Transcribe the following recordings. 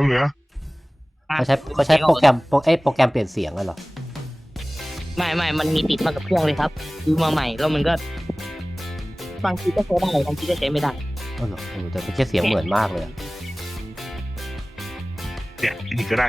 น้ำเหนือเขาใช้เขาใช้โปรแกรมโปรเอยโปรแกรมเปลี่ยนเสียงกันเหรอไม่ไม่มันมีติดมากับเครื่องเลยครับซื้อมาใหม่แล้วมันก็บางทีก็ใช้ได้บางทีก็ใช้ไม่ได้อ๋อเหรอเออแต่เป็นแค่เสียงเหมือนมากเลยอะเนี่ยนี่ก็ได้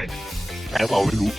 แต่เปล่าไม่รู้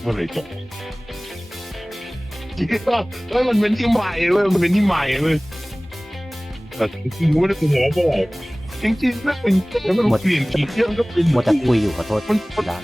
เมื่อไหร่จบจริงๆเฮ้ยมันเป็นที่ใหม่เว้ยมันเป็นที่ใหม่เว้ยแต่จริงๆไม่ได้เป็นหัวเมื่อไหร่ จริงๆไม่เป็นแล้วมันเปลี่ยนกี่เครื่องก็เป็นมัวแต่คุยอยู่ขอโทษมันมันได้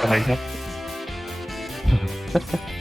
อะไรครับ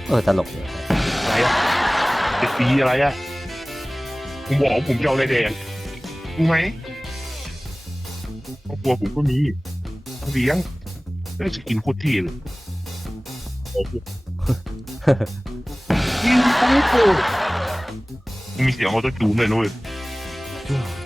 เออตลกเลยอะไรอะจะตีอะไรอะผมบอกว่าผมจะเอาอะไรแดงรู้ไหมครอบครัวผมก็มีเลี้ยงได้จะกินโคตรที่เลยโอ้โหกินทั้งโคตรมีเสียงออโต้จูนเลยนุ้ยเ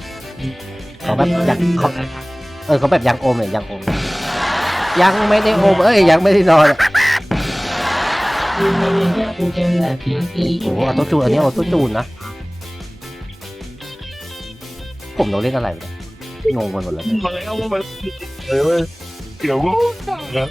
ขาแบบยังเขาเออเขาแบบยังโอมเลยยังโอม ยังไม่ได้โอมเอ้ยยังไม่ได้นอนอะโอ้โหออโต้จูนอันนี้ออโต้จูนนะ ผมต้องเล่นอะไรวะเนี่ยงงไปหมดแล้วมาแล้วว่ามันเออเดี๋ยวก็นะ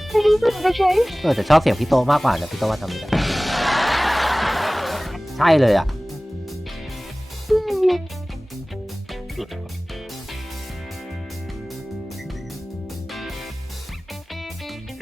เออแต่ชอบเสียงพี่โตมากกว่านะพี่โตว่าทำไม่ได้ใช่เลยอะ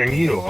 อย่างนี้เหรอ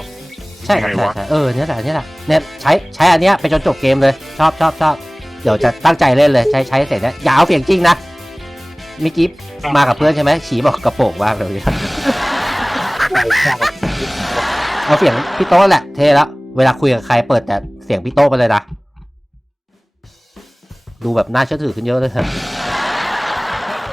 ใช่ครับยังไงใช่วะ ใช่เออเนี่ยแหละเนี่ยแหละเนี่ยใช้ใช้อันเนี้ยไปจนจบเกมเลยชอบชอบชอบเดี๋ยวจะตั้งใจเล่นเลยใช้ใช้เสร็จแล้วอย่าเอาเสียงจริงนะเมิกิฟมากับเพื่อนใช่ไหมฉีบอกกระโปรงมากเลยเอาเสียงพี่โต้แหละเท่แล้วเวลาคุยกับใครเปิดแต่เสียงพี่โต้ไปเลยนะดูแบบน่าเชื่อถือขึ้นเยอะเลยครับ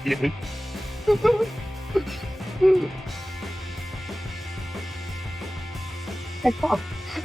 อ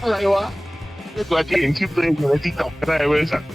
ะไรวะไอ้ตัวที่เห็นคลิปตัวเองอยู่ในทิกตอกก็ได้เว้ยสัตว์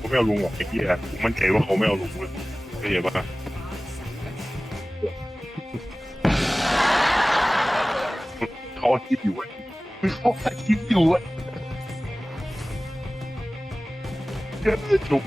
ผมไม่เอาลุงหรอกไอ้เหี้ยผมมั่นใจว่าเขาไม่เอาลุงเว้ยเข้าใจปะเขาอัดคลิปอยู่เว้ยเขาอัดคลิปอยู่เว้ยจุก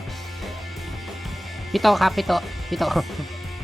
พี่โต้ครับพี่โต้พี่โต้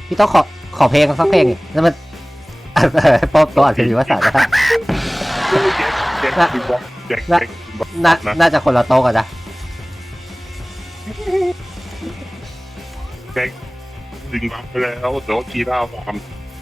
พี่โต้ขอขอเพลงสักเพลงแล้วมันป๊อปตัวอัดเป็นภาษาก็ได้แจ็คแจ็คดึงบล็อกแจ็คแจ็คดึงบล็อกน่านะน่าจะคนละโต๊ะกันนะดึงบล็อกไปแล้วเดี๋ยวทีล่ามาท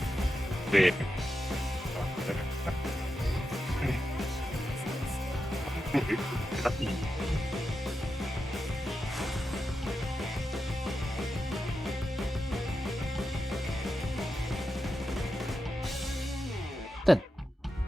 ำเบรกค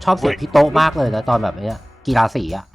ชอบเสียงพี่โต๊ะมากเลยนะตอนแบบเนี้ยกีฬาสีอะ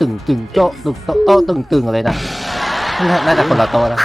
ตึงตึงโจ๊ะตึงโต๊ะโต๊ะตึงตึงอะไรนะน่าน่าจะคนละโต๊ะนะ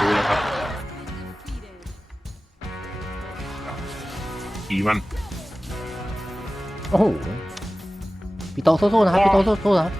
ดูแล้วครับขี่มันโอ้โหพี่โต๊ะสู้ๆนะครับพี่โต๊ะสู้ๆนะครับ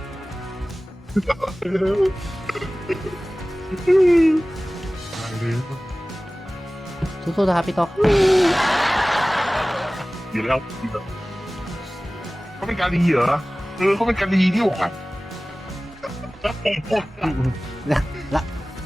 สู้ๆนะครับพี่โต๊ะ อยู่แล้วเขาเป็นการดีเหรอเออเขาเป็นการดีที่หว่า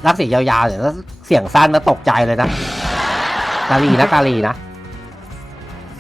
รักเสียงยาวๆเดี๋ยวแล้วเสียงสั้นนะตกใจเลยนะกาลีนะกาลีนะ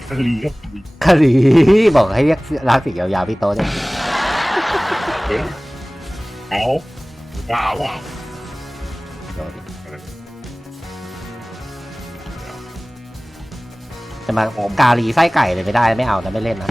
การดีครับกาลีบอกให้เรียกรักเสียงยาวๆพี่โต๊ะเนี่ยเอาว้าวว้าวเจะมากาลีไส้ไก่เลยไม่ได้ไม่เอานะไม่เล่นนะ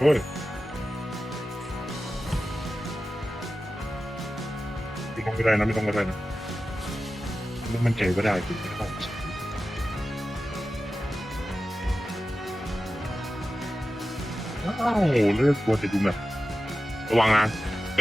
เฮ้ยไม่ต้องก็ได้นะไม่ต้องก็ได้นะไม่มั่นใจก็ได้จริงไม่ต้องว้าวเลือกกลัวจะดูแบบระวังนะไป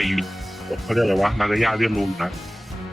เขาเรียกอะไรวะนากายาเลื่อนรูมนะ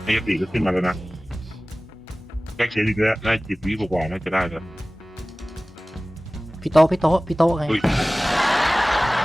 ในยติก็ขึ้นมาแล้วนะ แก้เคสอีกแล้วได้จิตวิกว่าๆน่าจะได้แล้วพี่โตพี่โตพี่โตไง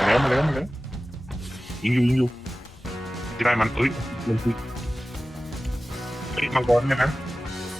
มาแล้วมาแล้วมาแล้วยิงอยู่ยิงอยู่จะได้มันเอ้ยมันคือเอ้ยมังกรเนี่ยนะ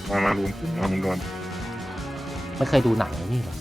มามารวมกลุ่มนะมังกรไม่เคยดูหนังเลยนี่เหรอ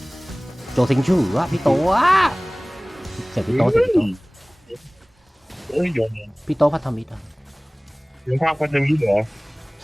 โจซิงชูวะพี่โตวะเสียงพี่โตเสียงพี่โตเอ้ยโยนพี่โตพันธมิตรอะเสียงภาพพันธมิตรเหรอ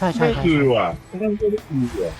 ใช่ใช่ไม่ใช่คือว่ะไม่ได้ไม่ได้คือว่ะ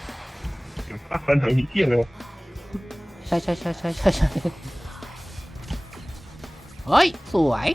เสียงภาพพันธมิตรเที่ยเลยวะใช่ใช่ใช่ใช่ใช่ใช่เฮ้ย สวย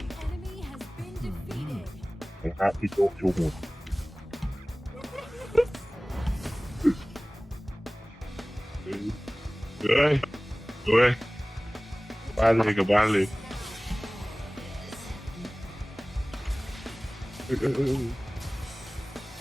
เสียงภาพที่โจ๊กชูหูเฮ้ยเฮ้ยบ้านเลยกับบ้านเลยเฮ้ยเฮ้ยเฮ้ย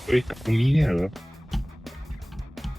เฮ้ยกลับตรงนี้เนี่ยเหรอ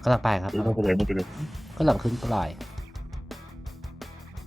กำลังไปครับเฮ้ยไม่เป็นไรไม่เป็นไรก็หลังขึ้นปลาย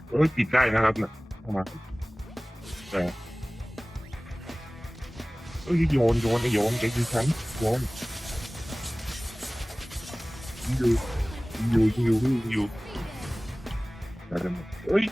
เฮ้ยปิดได้นะครับน่ะเข้ามาแต่เอ้ยโยนโยนไอ้โยนแกยิงฉันโยนยิงอยู่ยิงอยู่ยิงอยู่ยิงอยู่ได้แล้วมั้ยเฮ้ย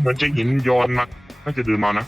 เหมือนจะเห็นโยนมาน่าจะดื่มเมานะ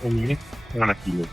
ตรงนี้นี่ห้านาทีเลย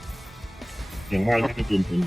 อย่างมากไม่เกินถึง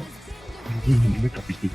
ไม่กลับไปกิน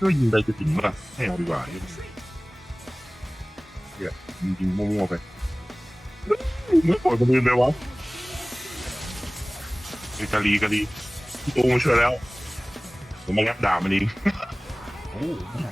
ก็ยิงไปจะถึงป่ะให้เอาดีกว่าเนี่ยยิงๆมั่วๆไปไม่ปล่อยคนอื่นไปวะไอ้กาลีกาลีพี่ตูมาช่วยแล้วผมมางับด่ามันเองโอ้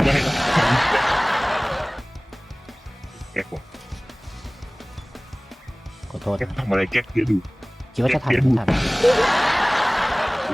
ไม่ให้ ก๊กว่ะขอโทษแก๊กทำอะไรแก๊กเยอะดูคิดว่าจะทันไม่ทัน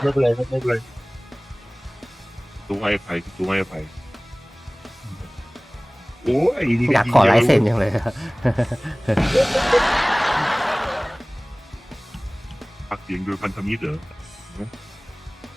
ไม่เป็นไรไม่เป็นไรตัวให้ภัยตัวให้ภัยโอ้ยนี่อยากขอลายเซ็นยังเลยอะพักเสียงโดยพันธมิตรเหรอ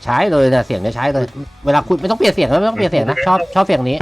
ใช้เลยนะเสียงเนี่ยใช้เลย เวลาคุณไม่ต้องเปลี่ยนเสียงแล้วไม่ต้องเปลี่ยนเสียงนะชอบชอบเสียงนี้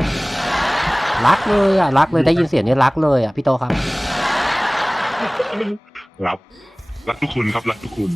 รักเลยอะรักเลยได้ยินเสียงนี้รักเลยอะพี่โตครับ รับ รักทุกคนครับรักทุกคน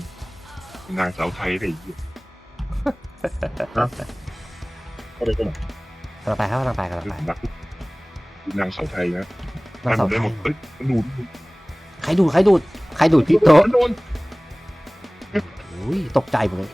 นางสาวไทยอะไรอย่างเงี้ยนะก็เลยก็หนกำลังไปครับกำลังไปกำลังไปรักนางสาวไทยนะนางสาวได้หมดเอ้ยดูใครดูดใครดูดใครดูดพี่โตโดนอุ้ยตกใจหมดเลย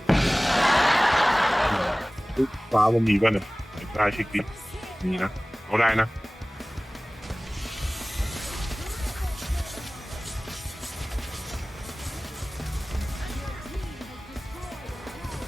ฟ้ามันมีป่ะเนี่ยไอ้ปลาช็คดิมีนะ เอาได้นะ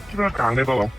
คิดว่ากลางได้ป่าวะ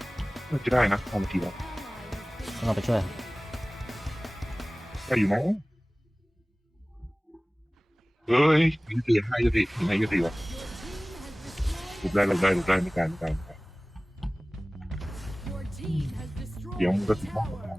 น่าจะได้นะทำทีละต้องไปช่วยได้อยู่มั้งเฮ้ยมีเตียให้ก็ดีให้ก็ดีวะหลบได้หลบได้หลบได้ไม่การไม่การไม่การเดี๋ยวมันก็ติดบ้าง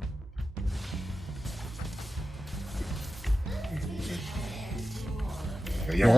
เดี๋ยวยัง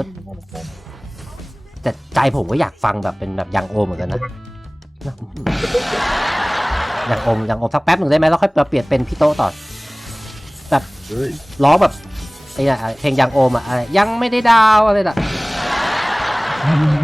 แต่ใจผมก็อยากฟังแบบเป็นแบบยังโอมเหมือนกันนะนะยังโอมยังโอมสักแป๊บหนึ่งได้ไหมแล้วค่อยมาเปลี่ยนเป็นพี่โตต่อเฮ้ยร้องแบบไอ้เนี่ยเพลงยังโอมอะอะไรยังไม่ได้ดาวอะไรน่ะ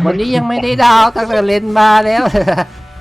วันนี้ยังไม่ได้ดาวตั้งแต่เล่นมาแล้ว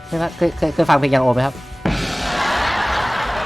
ใช่ไหมเคยเคยเคยฟังเพลงยังโอมไหมครับ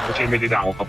ไม่ใช่ไม่ได้ดาวครับ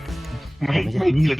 ไม่ไม่นี่เลย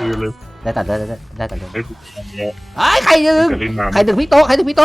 คือเลยได้ตัดได้ได้ได้ตัดเลยไอ้ทุกคนเนี่ยไอ้ยใครดึงจะเล่นมาใครดึงพี่โตใครดึงพี่โต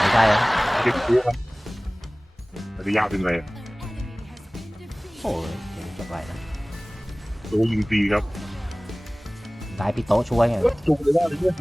ไม่ใช่อะไม่ใช่ตัวครับมันจะยากเป็นไรโอ้ยจบไปนะตัวยิงฟรีครับได้พี่โตช่วยไงจุกเลยว่าเลยเนี่ย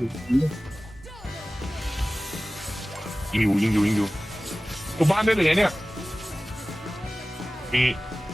ยิงอยู่ยิงอยู่ยิงอยู่ตัวบ้านได้เลยเนี่ย มี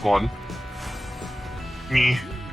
ก่อน มี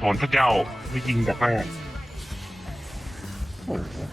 ก่อนพระเจ้าไม่ยิงจากหน้า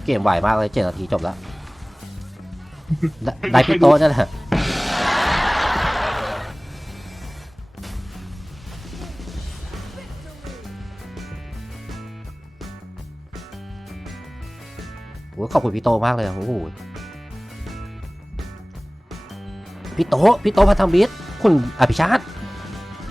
เกมไวมากเลยเจ็ดนาทีจบแล้ว ได้ได้พี่โตนั่นแหละโอ้ยขอบคุณพี่โตมากเลยอะโอ้โหพี่โตะพี่โตะพันธมิตรคุณอภิชาติ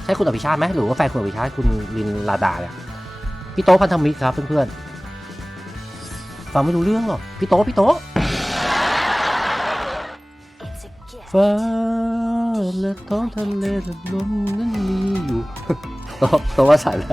ใช่คุณอภิชาติไหมหรือว่าแฟนคุณอภิชาติคุณลินลาดาเนี่ยพี่โตะพันธมิตรครับเพื่อนๆ ฟังไม่รู้เรื่องหรอกพี่โตะพี่โตะ It's a gift. ฟ้าและท้องทะเลและลมนั้นมีอยู่โตะโตะว่าสันแล้ว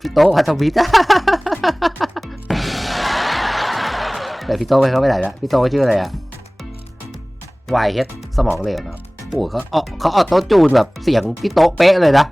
พี่โตะพันธมิตรแต่พี่โตะไปเขาไปไหนละพี่โตะชื่ออะไรอะวายเฮดสมองเหลวนะครับโอ้โหเขาเอาเขาเอาโต๊ะจูนแบบเสียงพี่โตะเป๊ะเลยนะ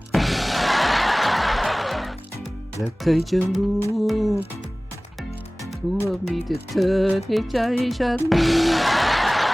แล้วเคยจะรู้ว่ามีแต่เธอในใจฉัน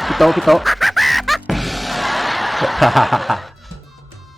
พี่โตพี่โต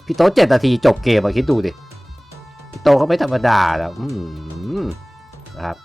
พี่โตเจ็ดนาทีจบเกมอะคิดดูดิพี่โต๊ะเขาไม่ธรรมดาแล้วอืมนะครับ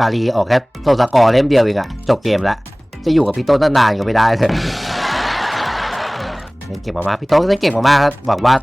กาลีออกแค่โซสกอร์เล่มเดียวเองอะจบเกมแล้วจะอยู่กับพี่โต๊ะนานๆก็ไม่ได้เลยเล่นเก่งมากๆพี่โต๊ะเล่นเก่งมากๆครับหวังว่า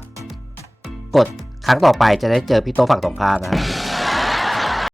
กด ครั้งต่อไปจะได้เจอพี่โต๊ะฝั่งตรงข้ามนะครับ